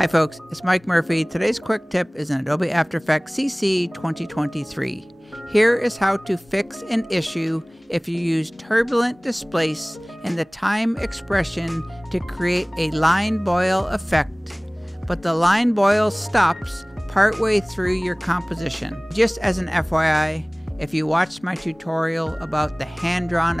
Hi folks, it's Mike Murphy. Today's quick tip is in Adobe After Effects CC 2023. Here is how to fix an issue if you use turbulent displace and the time expression to create a line boil effect, but the line boil stops partway through your composition. Just as an FYI, if you watched my tutorial about the hand-drawn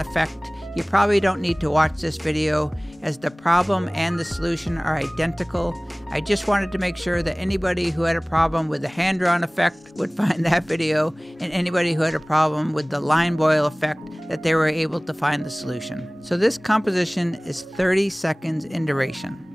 effect, you probably don't need to watch this video as the problem and the solution are identical. I just wanted to make sure that anybody who had a problem with the hand-drawn effect would find that video and anybody who had a problem with the line boil effect that they were able to find the solution. So this composition is 30 seconds in duration.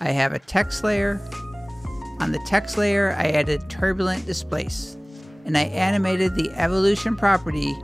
I have a text layer. On the text layer, I added turbulent displace and I animated the evolution property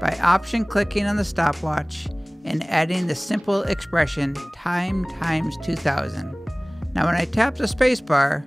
by option clicking on the stopwatch and adding the simple expression time times 2000. Now when I tap the spacebar,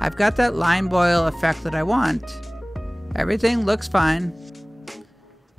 I've got that line boil effect that I want. Everything looks fine.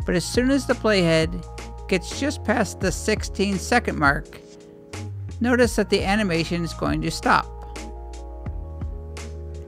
But as soon as the playhead gets just past the 16 second mark, notice that the animation is going to stop.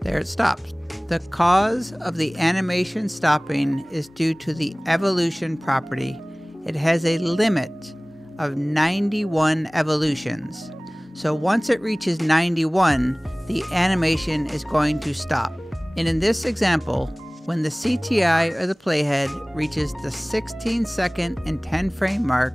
There it stops. The cause of the animation stopping is due to the evolution property. It has a limit of 91 evolutions. So once it reaches 91, the animation is going to stop. And in this example, when the CTI or the playhead reaches the 16 second and 10 frame mark,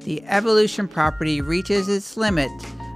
the evolution property reaches its limit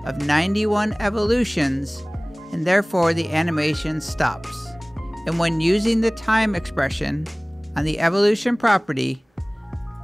of 91 evolutions and therefore the animation stops. And when using the time expression on the evolution property,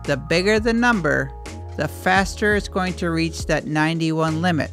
the bigger the number, the faster it's going to reach that 91 limit.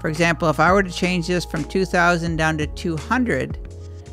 For example, if I were to change this from 2000 down to 200,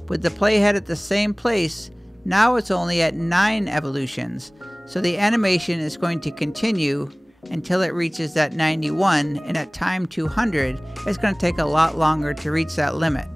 with the playhead at the same place, now it's only at 9 evolutions, so the animation is going to continue until it reaches that 91, and at time 200, it's going to take a lot longer to reach that limit.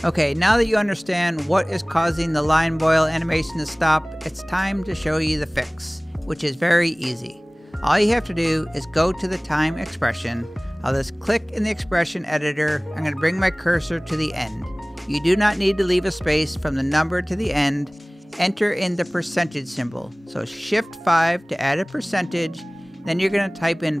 Okay, now that you understand what is causing the line boil animation to stop, it's time to show you the fix, which is very easy. All you have to do is go to the time expression. I'll just click in the expression editor. I'm going to bring my cursor to the end. You do not need to leave a space from the number to the end. Enter in the percentage symbol. So shift 5 to add a percentage. Then you're going to type in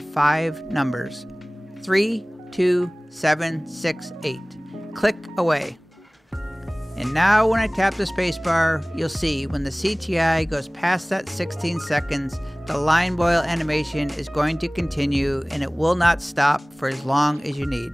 five numbers. 3, 2, 7, 6, 8. Click away. And now when I tap the spacebar, you'll see when the CTI goes past that 16 seconds, the line boil animation is going to continue and it will not stop for as long as you need.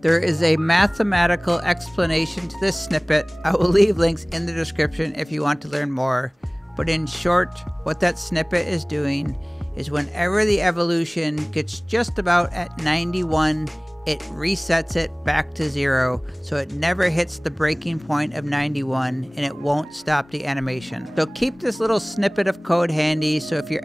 There is a mathematical explanation to this snippet. I will leave links in the description if you want to learn more. But in short, what that snippet is doing is whenever the evolution gets just about at 91 it resets it back to zero so it never hits the breaking point of 91 and it won't stop the animation. So keep this little snippet of code handy so if you're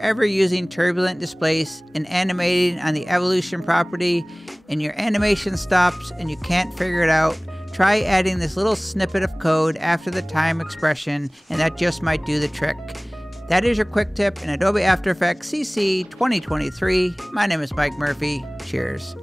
ever using turbulent displace and animating on the evolution property and your animation stops and you can't figure it out, try adding this little snippet of code after the time expression and that just might do the trick. That is your quick tip in Adobe After Effects CC 2023. My name is Mike Murphy. Cheers.